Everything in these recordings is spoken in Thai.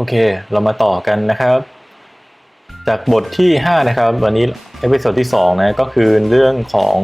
โอเค เรามาต่อกันนะครับ จากบทที่ 5 นะครับ วันนี้เอพิโซดที่2นะก็คือเรื่องของ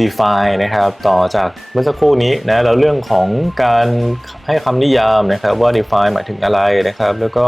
define นะครับ ต่อจากเมื่อสักครู่นี้นะแล้วเรื่องของการให้คำนิยามนะครับว่า define หมายถึงอะไรนะครับ แล้วก็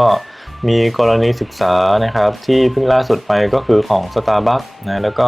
มีกรณีศึกษานะครับที่เพิ่งล่าสุดไปก็คือของ Starbucks นะแล้วก็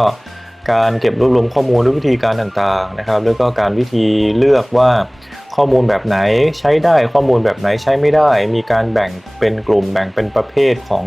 การเก็บรวบรวมข้อมูลด้วยวิธีการต่างๆนะครับ แล้วก็การวิธีเลือกว่า ข้อมูลแบบไหนใช้ได้ข้อมูลแบบไหนใช้ไม่ได้ มีการแบ่งเป็นกลุ่มแบ่งเป็นประเภทของ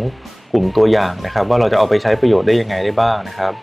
กลุ่มตัวอย่างนะครับ ว่าเราจะเอาไปใช้ประโยชน์ได้ยังไงได้บ้างนะครับ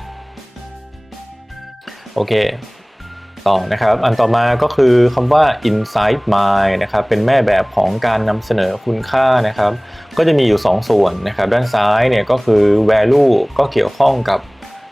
โอเคต่อนะครับ อันต่อมาก็คือคำว่า insight mind นะครับ เป็นแม่แบบของการนำเสนอคุณค่านะครับ ก็จะมีอยู่ 2 ส่วนนะครับ ด้านซ้ายเนี่ยก็คือ value ก็เกี่ยวข้องกับ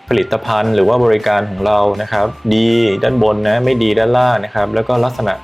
ผลิตภัณฑ์ หรือว่าบริการของเรานะครับ ดีด้านบนนะ ไม่ดีด้านล่างนะครับ แล้วก็ลักษณะ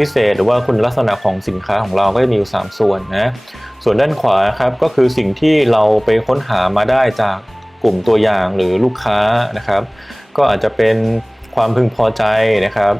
พิเศษ หรือว่าคุณลักษณะของสินค้าของเราก็จะมีอยู่ 3 ส่วนนะ ส่วนด้านขวาครับก็คือสิ่งที่เราไปค้นหามาได้จากกลุ่มตัวอย่างหรือลูกค้านะครับ ก็อาจจะเป็นความพึงพอใจนะครับ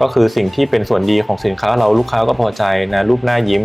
ก็คือสิ่งที่เป็นส่วนดีของสินค้าเราลูกค้าก็พอใจนะรูปหน้ายิ้ม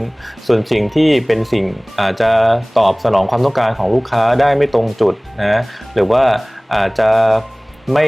ส่วนสิ่งที่เป็นสิ่งอาจจะตอบสนองความต้องการของลูกค้าได้ไม่ตรงจุดนะหรือว่าอาจจะไม่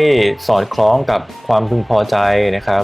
สอดคล้องกับความพึงพอใจนะครับ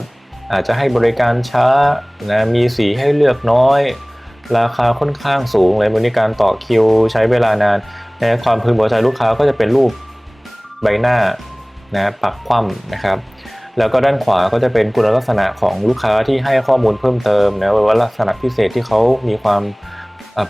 อาจจะให้บริการช้านะมีสีให้เลือกน้อย ราคาค่อนข้างสูงเลยบริการต่อคิวใช้เวลานานนะความพึงพอใจลูกค้าก็จะเป็นรูปใบหน้านะปักคว่ำนะครับแล้วก็ด้านขวาก็จะเป็นคุณลักษณะของลูกค้าที่ให้ข้อมูลเพิ่มเติมนะว่าลักษณะพิเศษที่เขามีความ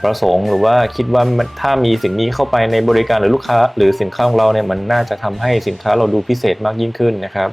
ประสงค์หรือว่าคิดว่าถ้ามีสิ่งนี้เข้าไปในบริการหรือลูกค้า หรือสินค้าของเราเนี่ยมันน่าจะทำให้สินค้าเราดูพิเศษมากยิ่งขึ้นนะครับ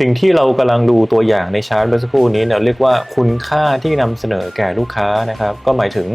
สิ่งที่เรากำลังดูตัวอย่างในชาร์ตเมื่อสักครู่นี้เนี่ยเรียกว่าคุณค่าที่นำเสนอแก่ลูกค้านะครับ ก็หมายถึง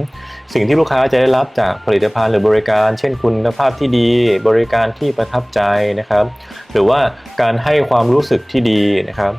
สิ่งที่ลูกค้าจะได้รับจากผลิตภัณฑ์หรือบริการ เช่นคุณภาพที่ดี บริการที่ประทับใจนะครับ หรือว่าการให้ความรู้สึกที่ดีนะครับ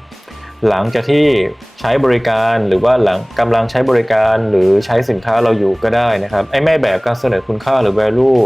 หลังจากที่ใช้บริการหรือว่าหลังกำลังใช้บริการหรือใช้สินค้าเราอยู่ก็ได้นะครับไอ้แม่แบบการเสนอคุณค่าหรือ value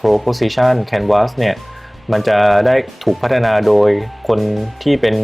proposition canvas เนี่ย มันจะได้ถูกพัฒนาโดยคนที่เป็น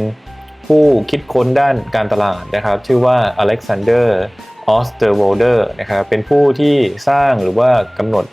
ผู้คิดค้นด้านการตลาดนะครับ ชื่อว่า Alexander Osterwalder นะครับเป็นผู้ที่สร้างหรือว่ากำหนด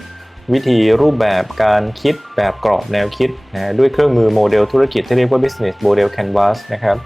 วิธีรูปแบบการคิดแบบกรอบแนวคิดนะด้วยเครื่องมือโมเดลธุรกิจที่เรียกว่า business model canvas นะครับ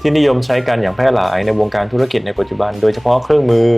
ที่นิยมใช้กันอย่างแพร่หลายในวงการธุรกิจในปัจจุบัน โดยเฉพาะเครื่องมือ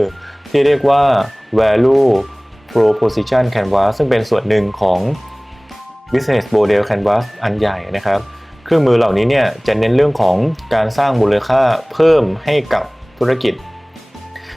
ที่เรียกว่า value proposition canvas ซึ่งเป็นส่วนหนึ่งของ business model canvas อันใหญ่นะครับ เครื่องมือเหล่านี้เนี่ยจะเน้นเรื่องของการสร้างมูลค่าเพิ่มให้กับธุรกิจ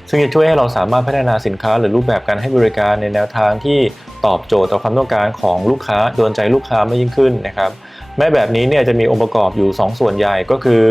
ซึ่งจะช่วยให้เราสามารถพัฒนาสินค้าหรือรูปแบบการให้บริการในแนวทางที่ตอบโจทย์ต่อความต้องการของลูกค้าโดนใจลูกค้ามากยิ่งขึ้นนะครับ แม้แบบนี้เนี่ยจะมีองค์ประกอบอยู่ 2 ส่วนใหญ่ก็คือ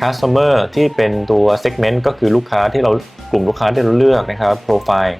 customer ที่เป็นตัว segment ก็คือลูกค้าที่เรากลุ่มลูกค้าที่เราเลือกนะครับ profile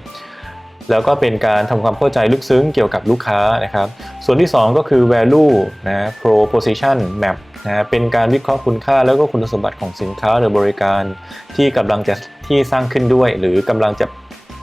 แล้วก็เป็นการทำความเข้าใจลึกซึ้งเกี่ยวกับลูกค้านะครับ ส่วนที่ 2 ก็คือ value นะ proposition map นะเป็นการวิเคราะห์คุณค่าแล้วก็คุณสมบัติของสินค้าหรือบริการที่กำลังจะที่สร้างขึ้นด้วย หรือกำลังจะ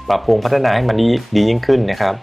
ปรับปรุงพัฒนาให้มันดีดียิ่งขึ้นนะครับ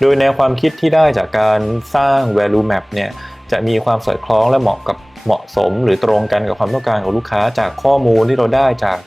โดยแนวความคิดที่ได้จากการสร้าง value map เนี่ยจะมีความสอดคล้องและเหมาะกับเหมาะสม หรือตรงกันกับความต้องการของลูกค้าจากข้อมูลที่เราได้จาก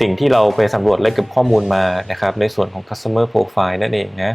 สิ่งที่เราไปสำรวจและเก็บข้อมูลมานะครับในส่วนของ customer profile นั่นเองนะ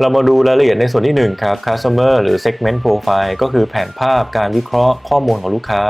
เรามาดูรายละเอียดในส่วนที่1ครับ customer หรือ segment profile ก็คือแผนภาพการวิเคราะห์ข้อมูลของลูกค้า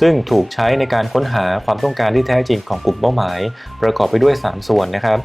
ซึ่งถูกใช้ในการค้นหาความต้องการที่แท้จริงของกลุ่มเป้าหมาย ประกอบไปด้วย 3 ส่วนนะครับ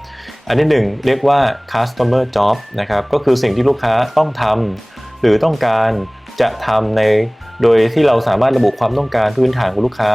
อันที่ 1 เรียกว่า customer job นะครับก็คือสิ่งที่ลูกค้าต้องทำหรือต้องการจะทำในโดยที่เราสามารถระบุความต้องการพื้นฐานของลูกค้า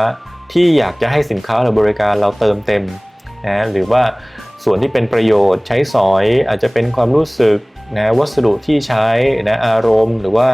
ที่อยากจะให้สินค้าหรือบริการเราเติมเต็มนะหรือว่าส่วนที่เป็นประโยชน์ใช้สอยอาจจะเป็นความรู้สึกนะวัสดุที่ใช้นะอารมณ์ หรือว่า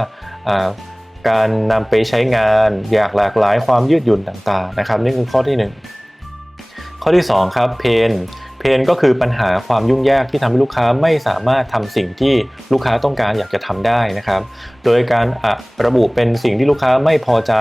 การนำไปใช้งานอยากหลากหลายความยืดหยุ่นต่างๆนะครับนี่คือข้อที่ 1 ข้อที่ 2 ครับเพน เพนก็คือปัญหาความยุ่งยากที่ทำให้ลูกค้าไม่สามารถทำสิ่งที่ลูกค้าต้องการอยากจะทำได้นะครับ โดยการระบุเป็นสิ่งที่ลูกค้าไม่พอใจ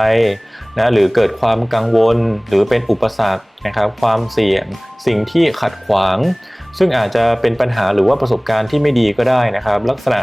นะหรือเกิดความกังวล หรือเป็นอุปสรรคนะครับ ความเสี่ยง สิ่งที่ขัดขวาง ซึ่งอาจจะเป็นปัญหาหรือว่าประสบการณ์ที่ไม่ดีก็ได้นะครับ ลักษณะ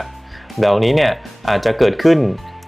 เหล่านี้เนี่ยอาจจะเกิดขึ้น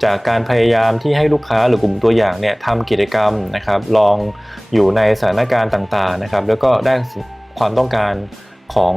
จากการพยายามที่ให้ลูกค้าหรือกลุ่มตัวอย่างเนี่ยทำกิจกรรมนะครับ ลองอยู่ในสถานการณ์ต่างๆนะครับ แล้วก็ได้ ความต้องการของ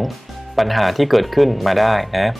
ปัญหาที่เกิดขึ้นมาได้นะ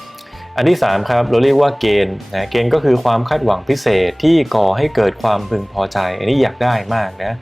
อันที่3ครับเราเรียกว่าเกณฑ์นะเกณฑ์ก็คือความคาดหวังพิเศษที่ก่อให้เกิดความพึงพอใจ อันนี้อยากได้มากนะ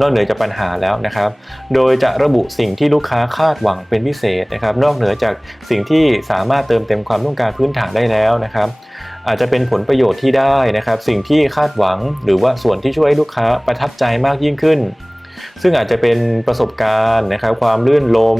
นอกเหนือจากปัญหาแล้วนะครับ โดยจะระบุสิ่งที่ลูกค้าคาดหวังเป็นพิเศษนะครับ นอกเหนือจากสิ่งที่สามารถเติมเต็มความต้องการพื้นฐานได้แล้วนะครับ อาจจะเป็นผลประโยชน์ที่ได้นะครับ สิ่งที่คาดหวังหรือว่าส่วนที่ช่วยให้ลูกค้าประทับใจมากยิ่งขึ้น ซึ่งอาจจะเป็นประสบการณ์นะครับความลื่นลม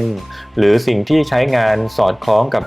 หรือสิ่งที่ใช้งานสอดคล้องกับ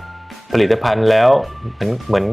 ผลิตภัณฑ์แล้วเหมือนเหมือน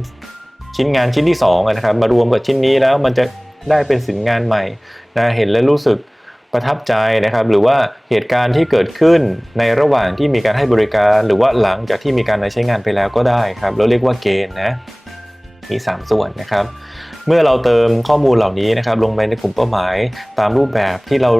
ชิ้นงานชิ้นที่2อะนะครับมารวมกับชิ้นนี้แล้วมันจะได้เป็นสินงานใหม่นะเห็นแล้วรู้สึกประทับใจนะครับ หรือว่าเหตุการณ์ที่เกิดขึ้นในระหว่างที่มีการให้บริการ หรือว่าหลังจากที่มีการใช้งานไปแล้วก็ได้ครับเราเรียกว่าเกณฑ์นะมี 3 ส่วนนะครับ เมื่อเราเติมข้อมูลเหล่านี้นะครับ ลงไปในกลุ่มเป้าหมายตามรูปแบบที่เรา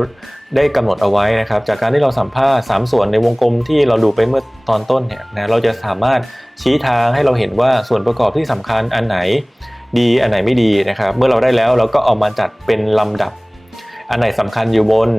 ได้กำหนดเอาไว้นะครับ จากการที่เราสัมภาษณ์3ส่วนในวงกลมที่เราดูไปเมื่อตอนต้นเนี่ยนะเราจะสามารถชี้ทางให้เราเห็นว่าส่วนประกอบที่สำคัญอันไหนดีอันไหนไม่ดีนะครับ เมื่อเราได้แล้วเราก็เอามาจัดเป็นลำดับ อันไหนสำคัญอยู่บน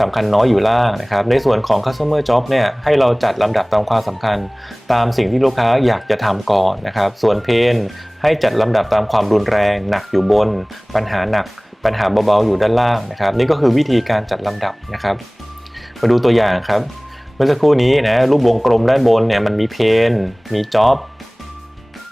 สำคัญน้อยอยู่ล่างนะครับ ในส่วนของ customer job เนี่ยให้เราจัดลำดับตามความสำคัญ ตามสิ่งที่ลูกค้าอยากจะทำก่อนนะครับ ส่วนเพนให้จัดลำดับตามความรุนแรง หนักอยู่บน ปัญหาหนัก ปัญหาเบาๆอยู่ด้านล่างนะครับ นี่ก็คือวิธีการจัดลำดับนะครับ มาดูตัวอย่างครับ เมื่อสักครู่นี้นะรูปวงกลมด้านบนเนี่ยมันมีเพนมีจ็อบ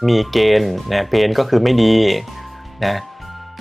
มีเกณฑ์นะเพนก็คือไม่ดีนะ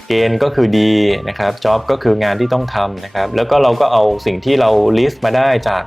เกณฑ์ก็คือดีนะครับจ็อบก็คืองานที่ต้องทำนะครับ แล้วก็เราก็เอาสิ่งที่เราลิสต์มาได้จาก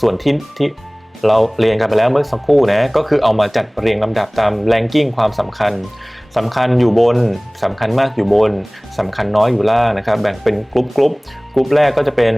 ส่วนที่ที่เราเรียนกันไปแล้วเมื่อสักครู่นะก็คือเอามาจัดเรียงลำดับตามแรงกิ้งความสำคัญสำคัญอยู่บนสำคัญมากอยู่บนสำคัญน้อยอยู่ล่างนะครับ แบ่งเป็นกลุ่มกลุ่มกลุ่มแรกก็จะเป็น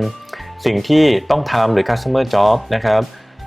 สิ่งที่ต้องทำหรือ customer job นะครับ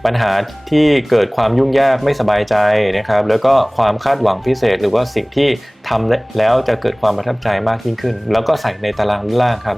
ปัญหาที่เกิดความยุ่งยากไม่สบายใจนะครับ แล้วก็ความคาดหวังพิเศษ หรือว่าสิ่งที่ทำแล้วจะเกิดความประทับใจมากยิ่งขึ้น แล้วก็ใส่ในตารางล่างครับ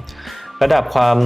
ระดับความ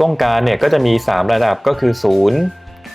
ก้องการเนี่ยก็จะมี 3 ระดับก็คือ 0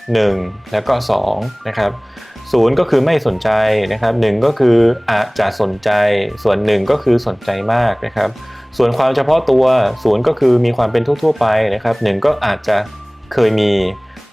1 แล้วก็2นะครับศูนย์ก็คือไม่สนใจนะครับหก็คืออาจจะสนใจ ส่วน1ก็คือสนใจมากนะครับ ส่วนความเฉพาะตัวศูนย์ก็คือมีความเป็นทั่วๆไปนะครับหก็อาจจะเคยมี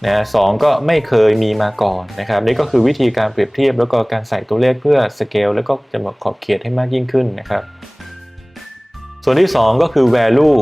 นะสก็ไม่เคยมีมาก่อนนะครับนี่ก็คือวิธีการเปรียบเทียบแล้วก็การใส่ตัวเลขเพื่อสเกลแล้วก็จะมาขอบเขตให้มากยิ่งขึ้นนะครับส่วนที่ 2 ก็คือ value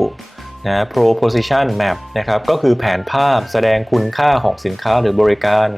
นะ proposition map นะครับก็คือแผนภาพแสดงคุณค่าของสินค้าหรือบริการ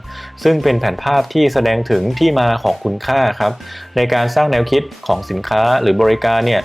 ซึ่งเป็นแผนภาพที่แสดงถึงที่มาของคุณค่าครับในการสร้างแนวคิดของสินค้าหรือบริการเนี่ย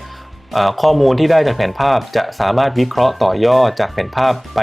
ข้อมูลที่ได้จากแผนภาพจะสามารถวิเคราะห์ต่อยอดจากแผนภาพไป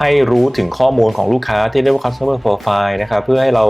ให้รู้ถึงข้อมูลของลูกค้าที่เรียกว่า customer profile นะครับเพื่อให้เรา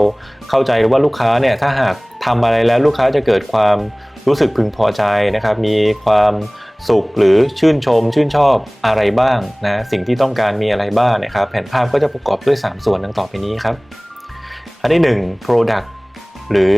เข้าใจว่าลูกค้าเนี่ยถ้าหากทำอะไรแล้วลูกค้าจะเกิดความรู้สึกพึงพอใจนะครับ มีความสุขหรือชื่นชม ชื่นชอบอะไรบ้างนะสิ่งที่ต้องการมีอะไรบ้างนะครับ แผนภาพก็จะประกอบด้วย 3 ส่วนดังต่อไปนี้ครับ อันที่ 1 product หรือ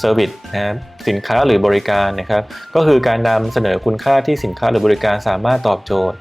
service นะสินค้าหรือบริการนะครับ ก็คือการนำเสนอคุณค่าที่สินค้าหรือบริการสามารถตอบโจทย์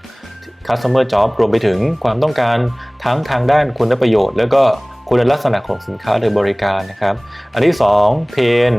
customer job รวมไปถึงความต้องการทั้งทางด้านคุณประโยชน์ แล้วก็คุณลักษณะของสินค้าหรือบริการนะครับ อันที่ 2 pain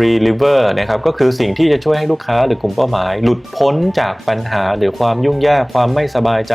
reliever นะครับก็คือสิ่งที่จะช่วยให้ลูกค้าหรือกลุ่มเป้าหมาย หลุดพ้นจากปัญหาหรือความยุ่งยากความไม่สบายใจ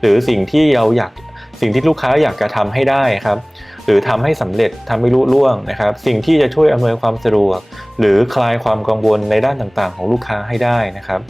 หรือสิ่งที่เราอยากสิ่งที่ลูกค้าอยากจะทำให้ได้ครับ หรือทำให้สำเร็จทำให้รุ่ล่วงนะครับ สิ่งที่จะช่วยอำนวยความสะดวก หรือคลายความกังวลในด้านต่างๆ ของลูกค้าให้ได้นะครับ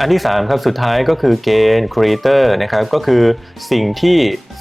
อันที่3ครับสุดท้ายก็คือเกณฑ์ creator นะครับก็คือสิ่งที่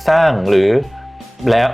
สร้างหรือแล้ว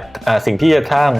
สิ่งที่จะสร้าง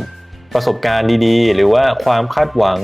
ประสบการณ์ดีๆ หรือว่าความคาดหวัง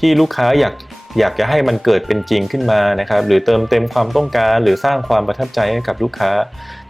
ที่ลูกค้าอยากอยากจะให้มันเกิดเป็นจริงขึ้นมานะครับหรือเติมเต็มความต้องการหรือสร้างความประทับใจให้กับลูกค้า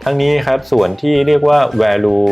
ทั้งนี้ครับส่วนที่เรียกว่า value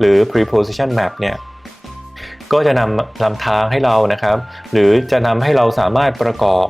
หรือ preposition map เนี่ยก็จะนำนำทางให้เรานะครับ หรือจะนำให้เราสามารถประกอบ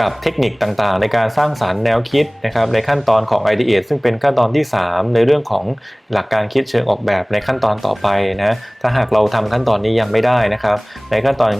กับเทคนิคต่างๆ ในการสร้างสารรค์แนวคิดนะครับในขั้นตอนของ ideate ซึ่งเป็นขั้นตอนที่ 3 ในเรื่องของหลักการคิดเชิงออกแบบในขั้นตอนต่อไปนะถ้าหากเราทำขั้นตอนนี้ยังไม่ได้นะครับ ในขั้นตอน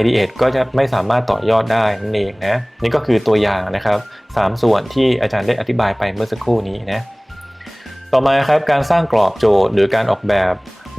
ideate ก็จะไม่สามารถต่อยอดได้นั่นเองนะนี่ก็คือตัวอย่างนะครับ3ส่วนที่อาจารย์ได้อธิบายไปเมื่อสักครู่นี้นะต่อมาครับการสร้างกรอบโจทย์หรือการออกแบบ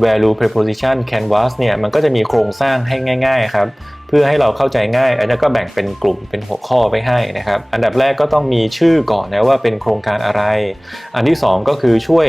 value preposition canvas เนี่ยมันก็จะมีโครงสร้างให้ง่ายๆครับเพื่อให้เราเข้าใจง่าย อันนี้ก็แบ่งเป็นกลุ่มเป็นหัวข้อไปให้นะครับ อันดับแรกก็ต้องมีชื่อก่อนนะว่าเป็นโครงการอะไร อันที่ 2 ก็คือช่วย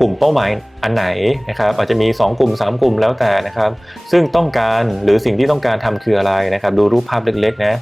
กลุ่มเป้าหมายอันไหนนะครับอาจจะมี 2 กลุ่ม 3 กลุ่มแล้วแต่นะครับ ซึ่งต้องการหรือสิ่งที่ต้องการทำคืออะไรนะครับ ดูรูปภาพเล็กๆนะ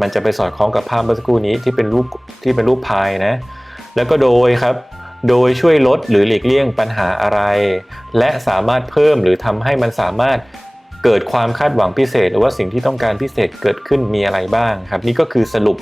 มันจะไปสอดคล้องกับภาพเมื่อสักครู่นี้ที่เป็นรูปที่เป็นรูปพายนะแล้วก็โดยครับ โดยช่วยลดหรือหลีกเลี่ยงปัญหาอะไร และสามารถเพิ่มหรือทำให้มันสามารถเกิดความคาดหวังพิเศษ หรือว่าสิ่งที่ต้องการพิเศษเกิดขึ้นมีอะไรบ้างครับ นี่ก็คือสรุป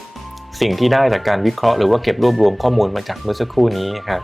สิ่งที่ได้จากการวิเคราะห์หรือว่าเก็บรวบรวมข้อมูลมาจากเมื่อสักครู่นี้ครับ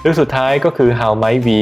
เรื่องสุดท้ายก็คือ how might we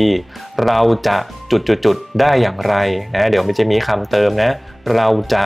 เราจะจุดๆๆได้อย่างไรนะเดี๋ยวมันจะมีคำเติมนะ เราจะ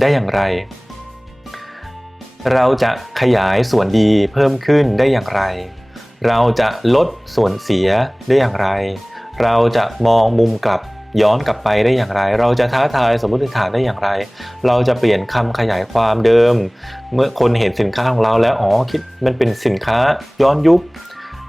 ได้อย่างไร เราจะขยายส่วนดีเพิ่มขึ้นได้อย่างไร เราจะลดส่วนเสียได้อย่างไร เราจะมองมุมกลับย้อนกลับไปได้อย่างไร เราจะท้าทายสมมติฐานได้อย่างไร เราจะเปลี่ยนคำขยายความเดิม เมื่อคนเห็นสินค้าของเราแล้วอ๋อคิดมันเป็นสินค้าย้อนยุค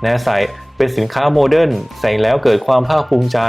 นะใส่เป็นสินค้าโมเดิร์นใส่แล้วเกิดความภาคภูมิใจ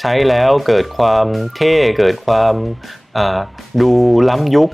ใช้แล้วเกิดความเท่เกิดความดูล้ำยุค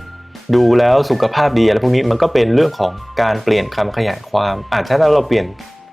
ดูแล้วสุขภาพดีอะไรพวกนี้มันก็เป็นเรื่องของการเปลี่ยนคำขยายความอาจจะถ้าเราเปลี่ยน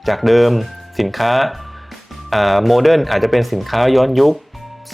จากเดิมสินค้าโมเดิร์นอาจจะเป็นสินค้าย้อนยุค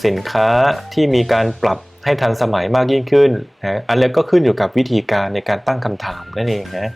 สินค้าที่มีการปรับให้ทันสมัยมากยิ่งขึ้นนะอันนี้ก็ขึ้นอยู่กับวิธีการในการตั้งคำถามนั่นเองนะ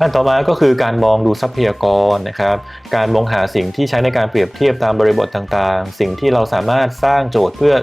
อันต่อมาก็คือการมองดูทรัพยากรนะครับ การมองหาสิ่งที่ใช้ในการเปรียบเทียบตามบริบทต่างๆ สิ่งที่เราสามารถสร้างโจทย์เพื่อ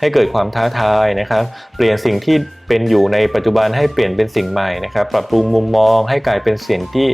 ให้เกิดความท้าทายนะครับ เปลี่ยนสิ่งที่เป็นอยู่ในปัจจุบันให้เปลี่ยนเป็นสิ่งใหม่นะครับ ปรับปรุงมุมมองให้กลายเป็นสิ่งที่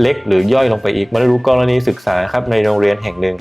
เล็กหรือย่อยลงไปอีกมารู้กรณีศึกษาครับในโรงเรียนแห่งหนึ่ง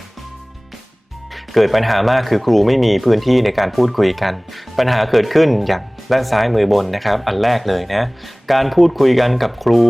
เกิดปัญหามากคือครูไม่มีพื้นที่ในการพูดคุยกัน ปัญหาเกิดขึ้นอย่างด้านซ้ายมือบนนะครับ อันแรกเลยนะ การพูดคุยกันกับครู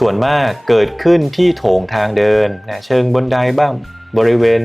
ส่วนมากเกิดขึ้นที่โถงทางเดินนะเชิงบนไดบ้างบริเวณ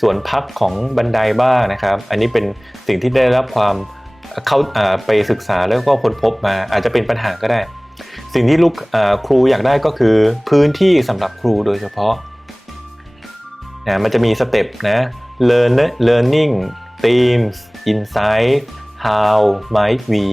ส่วนพักของบันไดบ้างนะครับ อันนี้เป็นสิ่งที่ได้รับความเข้าอ่าไปศึกษาแล้วก็ค้นพบมาอาจจะเป็นปัญหาก็ได้ สิ่งที่ลูกครูอยากได้ก็คือพื้นที่สำหรับครูโดยเฉพาะนะมันจะมีสเต็ปนะ learn learning themes insight how might we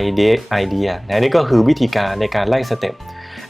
idea idea นะนี่ก็คือวิธีการในการไล่สเต็ป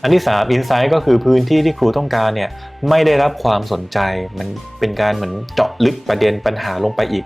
อันที่ 3 insight ก็คือพื้นที่ที่ครูต้องการเนี่ยไม่ได้รับความสนใจ มันเป็นการเหมือนเจาะลึกประเด็นปัญหาลงไปอีก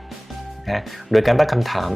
นะโดยการตั้งคำถาม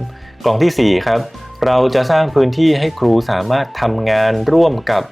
กล่องทีสี่4 ครับ เราจะสร้างพื้นที่ให้ครูสามารถทำงานร่วมกับ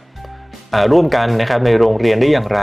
ร่วมกันนะครับในโรงเรียนได้อย่างไร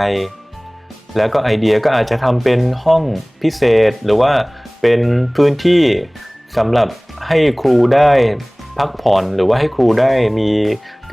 แล้วก็ไอเดียก็อาจจะทำเป็นห้องพิเศษ หรือว่าเป็นพื้นที่สำหรับให้ครูได้พักผ่อนหรือว่าให้ครูได้มี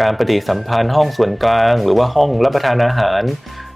การปฏิสัมพันธ์ห้องส่วนกลาง หรือว่าห้องรับประทานอาหาร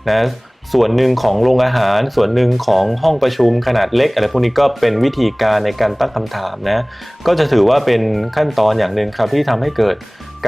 นะ ส่วนหนึ่งของโรงอาหาร ส่วนหนึ่งของห้องประชุมขนาดเล็กอะไรพวกนี้ก็เป็นวิธีการในการตั้งคำถามนะก็จะถือว่าเป็นขั้นตอนอย่างหนึ่งครับที่ทำให้เกิด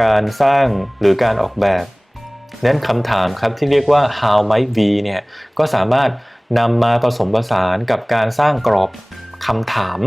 การสร้างหรือการออกแบบนั้นคำถามครับที่เรียกว่า how might we เนี่ยก็สามารถนำมาผสมผสานกับการสร้างกรอบคำถาม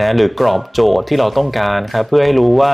นะหรือกรอบโจทย์ที่เราต้องการครับเพื่อให้รู้ว่า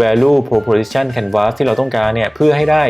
value proposition canvas ที่เราต้องการเนี่ยเพื่อให้ได้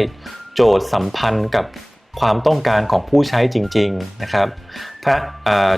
โจทย์สัมพันธ์กับ ความต้องการของผู้ใช้จริง ๆนะครับ ถ้า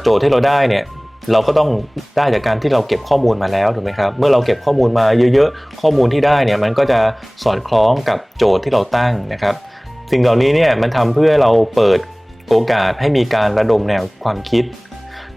โจทย์ที่เราได้เนี่ยเราก็ต้องได้จากการที่เราเก็บข้อมูลมาแล้วถูกไหมครับ เมื่อเราเก็บข้อมูลมาเยอะๆ ข้อมูลที่ได้เนี่ยมันก็จะสอดคล้องกับโจทย์ที่เราตั้งนะครับ สิ่งเหล่านี้เนี่ยมันทำเพื่อเราเปิดโอกาสให้มีการระดมแนวความคิด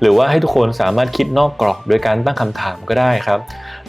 หรือว่าให้ทุกคนสามารถคิดนอกกรอบโดยการตั้งคำถามก็ได้ครับ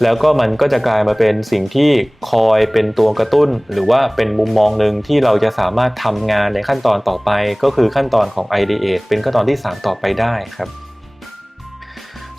แล้วก็มันก็จะกลายมาเป็นสิ่งที่คอยเป็นตัวกระตุ้น หรือว่าเป็นมุมมองหนึ่งที่เราจะสามารถทำงานในขั้นตอนต่อไป ก็คือขั้นตอนของ ideate เป็นขั้นตอนที่ 3 ต่อไปได้ครับ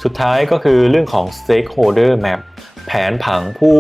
สุดท้ายก็คือเรื่องของ stakeholder map แผนผังผู้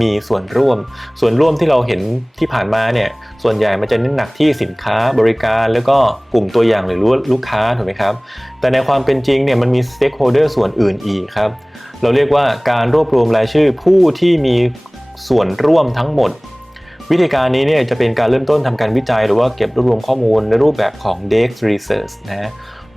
มีส่วนร่วม ส่วนร่วมที่เราเห็นที่ผ่านมาเนี่ยส่วนใหญ่มันจะเน้นหนักที่สินค้าบริการ แล้วก็กลุ่มตัวอย่างหรือลูกค้าถูกไหมครับ แต่ในความเป็นจริงเนี่ยมันมี stakeholder ส่วนอื่นอีกครับ เราเรียกว่าการรวบรวมรายชื่อผู้ที่มีส่วนร่วมทั้งหมด วิธีการนี้เนี่ยจะเป็นการเริ่มต้นทำการวิจัย หรือว่าเก็บรวบรวมข้อมูลในรูปแบบของ Dex Research นะ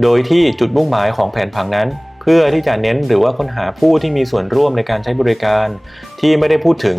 โดยที่จุดมุ่งหมายของแผนผังนั้น เพื่อที่จะเน้นหรือว่าค้นหาผู้ที่มีส่วนร่วมในการใช้บริการที่ไม่ได้พูดถึง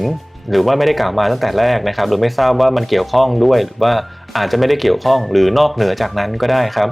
หรือว่าไม่ได้กล่าวมาตั้งแต่แรกนะครับ โดยไม่ทราบว่ามันเกี่ยวข้องด้วย หรือว่าอาจจะไม่ได้เกี่ยวข้อง หรือนอกเหนือจากนั้นก็ได้ครับ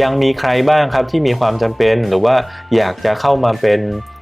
ยังมีใครบ้างครับที่มีความจำเป็นหรือว่าอยากจะเข้ามาเป็น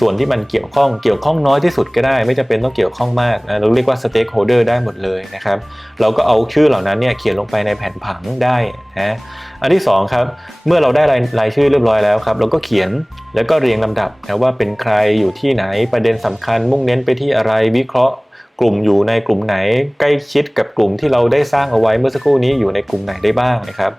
ส่วนที่มันเกี่ยวข้องเกี่ยวข้องน้อยที่สุดก็ได้ ไม่จำเป็นต้องเกี่ยวข้องมากนะเราเรียกว่า stakeholder ได้หมดเลยนะครับเราก็เอาชื่อเหล่านั้นเนี่ยเขียนลงไปในแผ่นผังได้นะอันที่2ครับเมื่อเราได้รายรายชื่อเรียบร้อยแล้วครับเราก็เขียนแล้วก็เรียงลำดับนะว่าเป็นใครอยู่ที่ไหนประเด็นสำคัญ มุ่งเน้นไปที่อะไรวิเคราะห์กลุ่มอยู่ในกลุ่มไหนใกล้ชิดกับกลุ่มที่เราได้สร้างเอาไว้เมื่อสักครู่นี้อยู่ในกลุ่มไหนได้บ้างนะครับ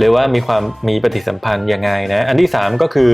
หรือว่ามีความมีปฏิสัมพันธ์ยังไงนะอันที่ 3 ก็คือ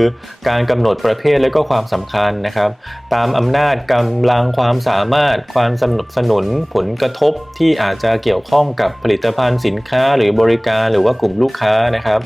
การกำหนดประเภทและก็ความสำคัญนะครับ ตามอำนาจกำลังความสามารถความสนับสนุนผลกระทบที่อาจจะเกี่ยวข้องกับผลิตภัณฑ์สินค้า หรือบริการหรือว่ากลุ่มลูกค้านะครับ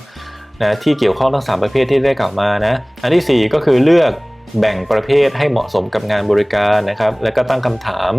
นะที่เกี่ยวข้องทั้ง 3 ประเภทที่ได้กล่าวมานะอันทีสี่4 ก็คือเลือก แบ่งประเภทให้เหมาะสมกับงานบริการนะครับ แล้วก็ตั้งคำถาม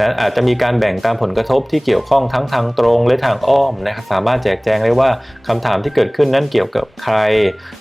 นะอาจจะมีการแบ่งตามผลกระทบที่เกี่ยวข้องทั้งทางตรงและทางอ้อมนะครับสามารถแจกแจงได้ว่าคำถามที่เกิดขึ้นนั้นเกี่ยวกับใคร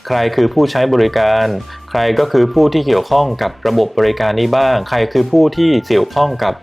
ใครคือผู้ใช้บริการ ใครก็คือผู้ที่เกี่ยวข้องกับระบบบริการนี้บ้าง ใครคือผู้ที่เกี่ยวข้องกับ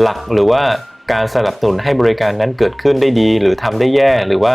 หลักหรือว่าการสนับสนุนให้บริการนั้นเกิดขึ้นได้ดี หรือทำได้แย่หรือว่า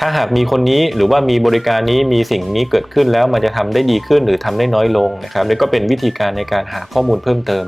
ถ้าหากมีคนนี้หรือว่ามีบริการนี้มีสิ่งนี้เกิดขึ้นแล้วมันจะทำได้ดีขึ้นหรือทำได้น้อยลงนะครับนี่ก็เป็นวิธีการในการหาข้อมูลเพิ่มเติม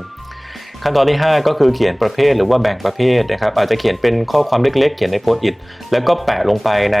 ขั้นตอนที่ 5 ก็คือเขียนประเภทหรือว่าแบ่งประเภทนะครับ อาจจะเขียนเป็นข้อความเล็ก ๆ เขียนในโพสต์อิทแล้วก็แปะลงไปใน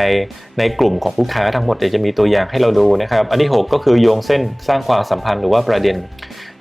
ในกลุ่มของลูกค้าทั้งหมดเดี๋ยวจะมีตัวอย่างให้เราดูนะครับ อันที่ 6 ก็คือโยงเส้นสร้างความสัมพันธ์หรือว่าประเด็น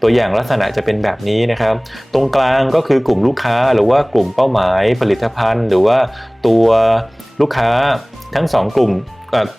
ตัวอย่างลักษณะจะเป็นแบบนี้นะครับ ตรงกลางก็คือกลุ่มลูกค้าหรือว่ากลุ่มเป้าหมายผลิตภัณฑ์ หรือว่าตัวลูกค้า ทั้ง 2 กลุ่ม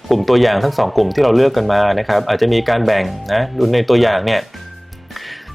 กลุ่มตัวอย่างทั้ง 2 กลุ่มที่เราเลือกกันมานะครับอาจจะมีการแบ่งนะดูในตัวอย่างเนี่ย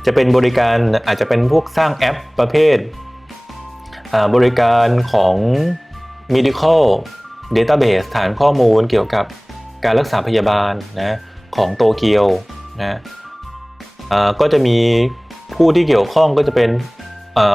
จะเป็นบริการอาจจะเป็นพวกสร้างแอปประเภท บริการของ medical database ฐานข้อมูลเกี่ยวกับการรักษาพยาบาลนะของโตเกียวนะก็จะมีผู้ที่เกี่ยวข้องก็จะเป็น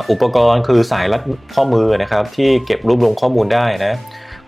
อุปกรณ์คือสายรัดข้อมือนะครับที่เก็บรวบรวมข้อมูลได้นะ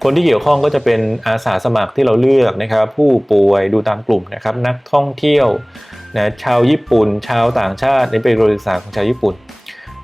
คนที่เกี่ยวข้องก็จะเป็นอาสาสมัครที่เราเลือกนะครับ ผู้ป่วยดูตามกลุ่มนะครับ นักท่องเที่ยวนะชาวญี่ปุ่น ชาวต่างชาติในเป็นบริษัทของชาวญี่ปุ่น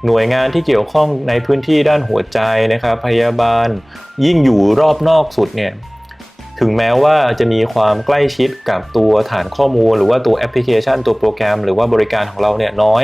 หน่วยงานที่เกี่ยวข้องในพื้นที่ด้านหัวใจนะครับ พยาบาลยิ่งอยู่รอบนอกสุดเนี่ยถึงแม้ว่าจะมีความใกล้ชิดกับตัวฐานข้อมูล หรือว่าตัวแอปพลิเคชันตัวโปรแกรม หรือว่าบริการของเราเนี่ยน้อย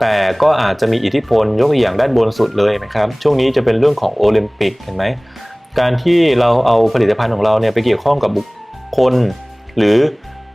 แต่ก็อาจจะมีอิทธิพลยกตัวอย่างด้านบนสุดเลยนะครับ ช่วงนี้จะเป็นเรื่องของโอลิมปิกเห็นไหม การที่เราเอาผลิตภัณฑ์ของเราเนี่ยไปเกี่ยวข้องกับบุคคล หรือ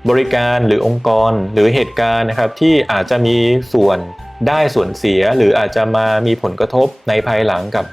บริการหรือองค์กร หรือเหตุการณ์นะครับที่อาจจะมีส่วนได้ส่วนเสีย หรืออาจจะมามีผลกระทบในภายหลังกับ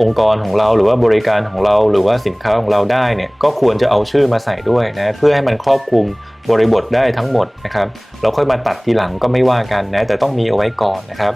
องค์กรของเรา หรือว่าบริการของเราหรือว่าสินค้าของเราได้เนี่ยก็ควรจะเอาชื่อมาใส่ด้วยนะเพื่อให้มันครอบคลุมบริบทได้ทั้งหมดนะครับเราค่อยมาตัดทีหลังก็ไม่ว่ากันนะแต่ต้องมีเอาไว้ก่อนนะครับ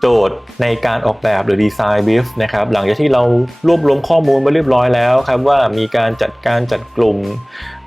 โจทย์ในการออกแบบหรือดีไซน์บิฟนะครับหลังจากที่เรารวบรวมข้อมูลมาเรียบร้อยแล้วครับว่ามีการจัดการจัดกลุ่ม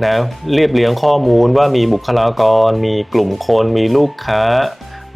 นะเรียบเรียงข้อมูลว่ามีบุคลากร มีกลุ่มคน มีลูกค้า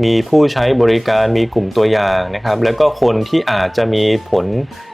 มีผู้ใช้บริการมีกลุ่มตัวอย่างนะครับ แล้วก็คนที่อาจจะมีผล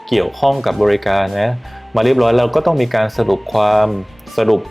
เกี่ยวข้องกับบริการนะมาเรียบร้อยเราก็ต้องมีการสรุปความสรุป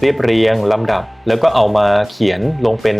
เรียบเรียงลำดับ แล้วก็เอามาเขียนลงเป็น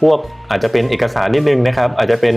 พวกอาจจะเป็นเอกสารนิดนึงนะครับ อาจจะเป็น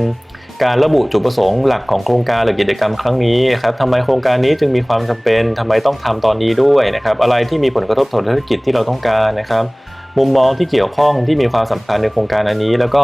การระบุจุดประสงค์หลักของโครงการหรือกิจกรรมครั้งนี้ครับทำไมโครงการนี้จึงมีความจำเป็นทำไมต้องทำตอนนี้ด้วยนะครับ อะไรที่มีผลกระทบต่อธุรกิจที่เราต้องการนะครับ มุมมองที่เกี่ยวข้องที่มีความสำคัญในโครงการอันนี้ แล้วก็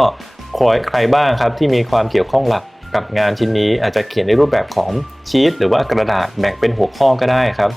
ใครบ้างครับที่มีความเกี่ยวข้องหลักกับงานชิ้นนี้ อาจจะเขียนในรูปแบบของชีตหรือว่ากระดาษแบ่งเป็นหัวข้อก็ได้ครับ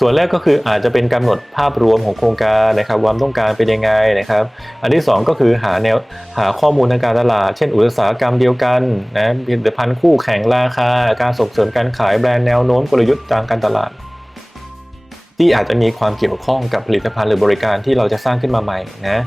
ส่วนแรกก็คืออาจจะเป็นกำหนดภาพรวมของโครงการนะครับความต้องการเป็นยังไงนะครับ อันที่ 2 ก็คือหาแนวหาข้อมูลทางการตลาด เช่นอุตสาหกรรมเดียวกันนะผลิตภัณฑ์คู่แข่งราคา การส่งเสริมการขายแบรนด์แนวโน้มกลยุทธ์ทางการตลาด ที่อาจจะมีความเกี่ยวข้องกับผลิตภัณฑ์หรือบริการที่เราจะสร้างขึ้นมาใหม่นะ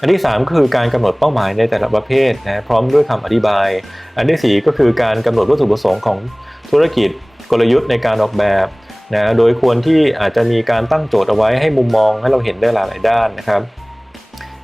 อันที่ 3 ก็คือการกำหนดเป้าหมายในแต่ละประเภทนะพร้อมด้วยคำอธิบาย อันที่ 4 ก็คือการกำหนดวัตถุประสงค์ของธุรกิจกลยุทธ์ในการออกแบบ นะโดยควรที่อาจจะมีการตั้งโจทย์เอาไว้ให้มุมมองให้เราเห็นได้หลาย ๆ ด้านนะครับ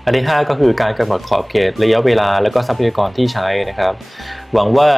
อันที่ 5 ก็คือการกำหนดขอบเขตระยะเวลา และก็ทรัพยากรที่ใช้นะครับ หวังว่า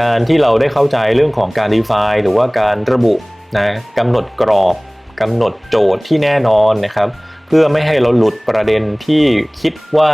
การที่เราได้เข้าใจเรื่องของการ define หรือว่าการระบุนะกำหนดกรอบกำหนดโจทย์ที่แน่นอนนะครับ เพื่อไม่ให้เราหลุดประเด็นที่คิดว่า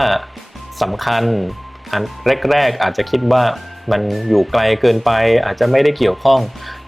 สำคัญอันแรก ๆ อาจจะคิดว่ามันอยู่ไกลเกินไปอาจจะไม่ได้เกี่ยวข้อง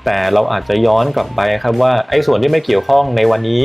แต่เราอาจจะย้อนกลับไปครับว่าไอ้ส่วนที่ไม่เกี่ยวข้องในวันนี้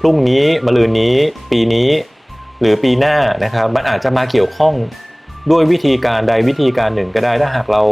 พรุ่งนี้มะรืนนี้ ปีนี้หหรือปีหน้านะครับ มันอาจจะมาเกี่ยวข้องด้วยวิธีการใดวิธีการหนึ่งก็ได้ถ้าหากเรา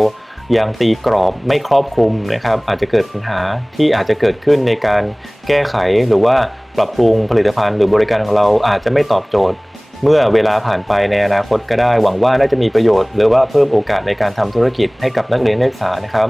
ยังตีกรอบไม่ครอบคลุมนะครับ อาจจะเกิดปัญหาที่อาจจะเกิดขึ้นในการแก้ไขหรือว่าปรับปรุงผลิตภัณฑ์หรือบริการของเราอาจจะไม่ตอบโจทย์ เมื่อเวลาผ่านไปในอนาคตก็ได้ หวังว่าน่าจะมีประโยชน์ หรือว่าเพิ่มโอกาสในการทำธุรกิจให้กับนักเรียนนักศึกษานะครับ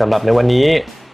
สำหรับในวันนี้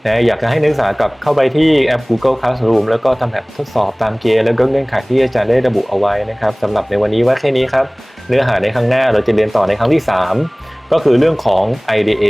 นะอยากจะให้นักศึกษากลับเข้าไปที่แอป Google Classroom แล้วก็ทำแบบทดสอบตามเกณฑ์แล้วก็เงื่อนไขที่อาจารย์ได้ระบุเอาไว้นะครับสำหรับในวันนี้ไว้แค่นี้ครับ เนื้อหาในครั้งหน้าเราจะเรียนต่อในครั้งที่ 3 ก็คือเรื่องของ IDEA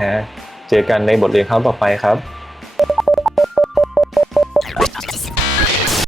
นะเจอกันในบทเรียนครั้งต่อไปครับ